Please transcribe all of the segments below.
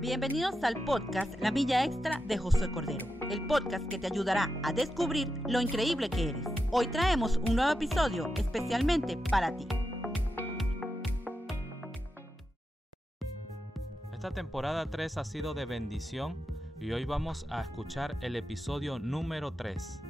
Bienvenidos al podcast La Milla Extra de Josué Cordero, el podcast que te ayudará a descubrir lo increíble que eres. Hoy traemos un nuevo episodio especialmente para ti. Esta temporada 3 ha sido de bendición y hoy vamos a escuchar el episodio número 3.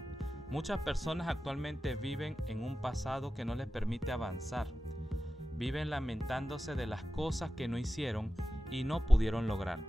Muchas personas actualmente viven en un pasado que no les permite avanzar. Viven lamentándose de las cosas que no hicieron y no pudieron lograr.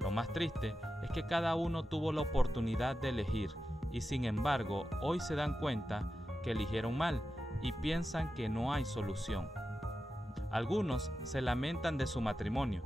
Lo más triste es que cada uno tuvo la oportunidad de elegir y sin embargo hoy se dan cuenta que eligieron mal y piensan que no hay solución. Algunos se lamentan de su matrimonio,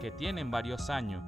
que tienen varios años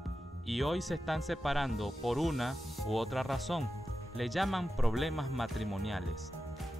y hoy se están separando por una u otra razón. Le llaman problemas matrimoniales.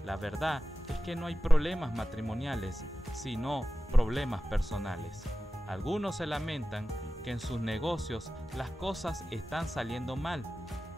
La verdad es que no hay problemas matrimoniales, sino problemas personales. Algunos se lamentan que en sus negocios las cosas están saliendo mal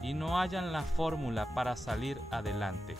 y no hayan la fórmula para salir adelante.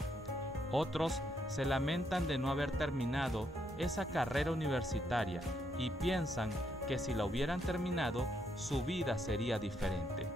Otros se lamentan de no haber terminado esa carrera universitaria y piensan que si la hubieran terminado su vida sería diferente.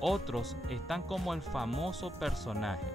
Otros están como el famoso personaje,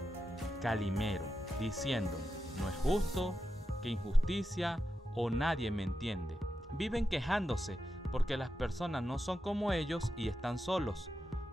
Calimero, diciendo, no es justo, que injusticia o nadie me entiende. Viven quejándose porque las personas no son como ellos y están solos.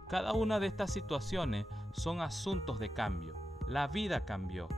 Cada una de estas situaciones son asuntos de cambio. La vida cambió,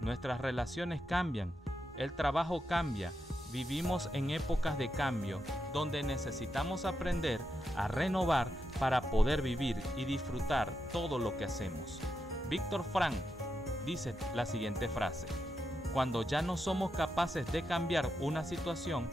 nuestras relaciones cambian, el trabajo cambia, vivimos en épocas de cambio donde necesitamos aprender a renovar para poder vivir y disfrutar todo lo que hacemos. Víctor Frank dice la siguiente frase, cuando ya no somos capaces de cambiar una situación,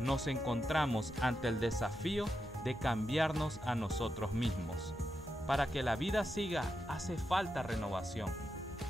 nos encontramos ante el desafío de cambiarnos a nosotros mismos. Para que la vida siga hace falta renovación.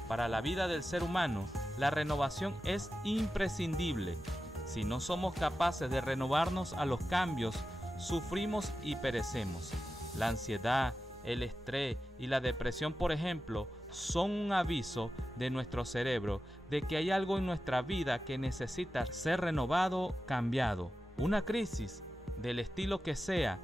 Para la vida del ser humano, la renovación es imprescindible. Si no somos capaces de renovarnos a los cambios, sufrimos y perecemos. La ansiedad, el estrés y la depresión, por ejemplo, son un aviso de nuestro cerebro de que hay algo en nuestra vida que necesita ser renovado, cambiado. Una crisis, del estilo que sea,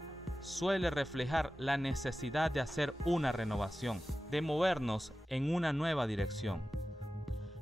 suele reflejar la necesidad de hacer una renovación, de movernos en una nueva dirección.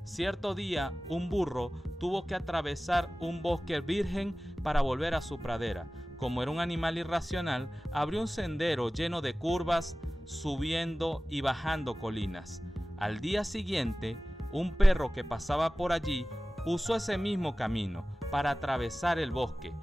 Cierto día, un burro tuvo que atravesar un bosque virgen para volver a su pradera. Como era un animal irracional, abrió un sendero lleno de curvas, subiendo y bajando colinas. Al día siguiente, un perro que pasaba por allí usó ese mismo camino para atravesar el bosque.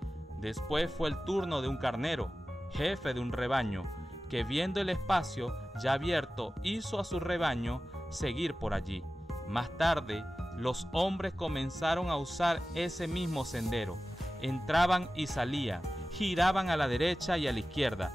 Después fue el turno de un carnero, jefe de un rebaño, que viendo el espacio ya abierto hizo a su rebaño seguir por allí. Más tarde, los hombres comenzaron a usar ese mismo sendero. Entraban y salían, giraban a la derecha y a la izquierda,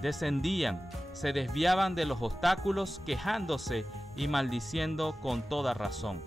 descendían, se desviaban de los obstáculos quejándose y maldiciendo con toda razón,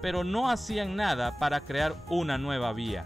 pero no hacían nada para crear una nueva vía.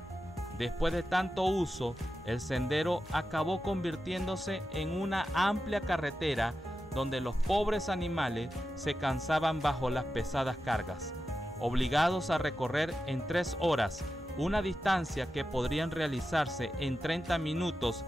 Después de tanto uso, el sendero acabó convirtiéndose en una amplia carretera donde los pobres animales se cansaban bajo las pesadas cargas, obligados a recorrer en tres horas una distancia que podrían realizarse en 30 minutos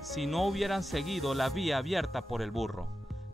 si no hubieran seguido la vía abierta por el burro.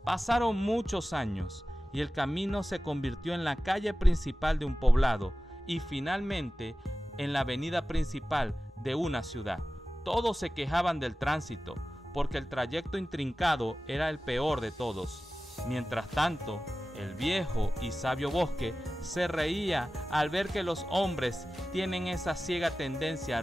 Pasaron muchos años y el camino se convirtió en la calle principal de un poblado y finalmente en la avenida principal de una ciudad. Todos se quejaban del tránsito porque el trayecto intrincado era el peor de todos. Mientras tanto, el viejo y sabio bosque se reía al ver que los hombres tienen esa ciega tendencia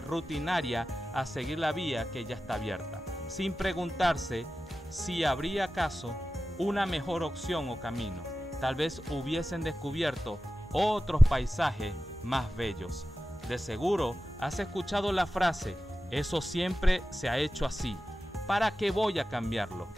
rutinaria a seguir la vía que ya está abierta, sin preguntarse si habría acaso una mejor opción o camino. Tal vez hubiesen descubierto otros paisajes más bellos. De seguro has escuchado la frase, eso siempre se ha hecho así. ¿Para qué voy a cambiarlo?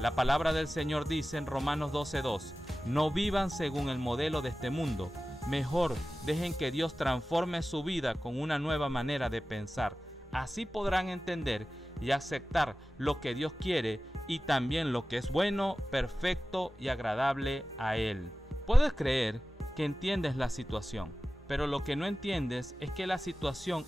La palabra del Señor dice en Romanos 12:2, no vivan según el modelo de este mundo. Mejor dejen que Dios transforme su vida con una nueva manera de pensar. Así podrán entender y aceptar lo que Dios quiere y también lo que es bueno, perfecto y agradable a Él. Puedes creer que entiendes la situación, pero lo que no entiendes es que la situación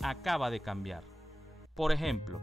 acaba de cambiar. Por ejemplo,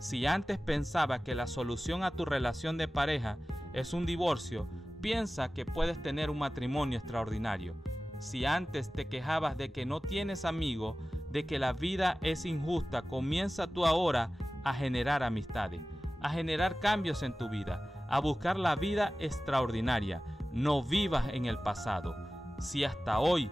Si antes pensaba que la solución a tu relación de pareja es un divorcio, piensa que puedes tener un matrimonio extraordinario. Si antes te quejabas de que no tienes amigos, de que la vida es injusta, comienza tú ahora a generar amistades, a generar cambios en tu vida, a buscar la vida extraordinaria. No vivas en el pasado. Si hasta hoy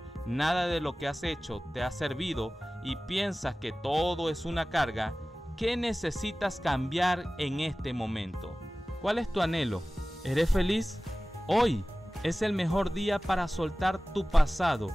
nada de lo que has hecho te ha servido y piensas que todo es una carga, ¿qué necesitas cambiar en este momento? ¿Cuál es tu anhelo? ¿Eres feliz? Hoy es el mejor día para soltar tu pasado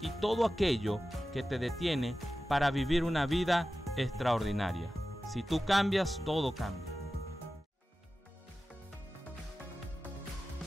y todo aquello que te detiene para vivir una vida extraordinaria. Si tú cambias, todo cambia.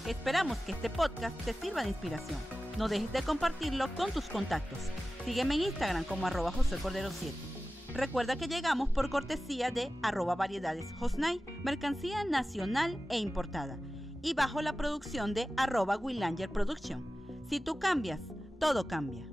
Esperamos que este podcast te sirva de inspiración. No dejes de compartirlo con tus contactos. Sígueme en Instagram como arroba José Cordero 7. Recuerda que llegamos por cortesía de arroba variedades Hosnay, mercancía nacional e importada, y bajo la producción de arroba Willanger Production. Si tú cambias, todo cambia.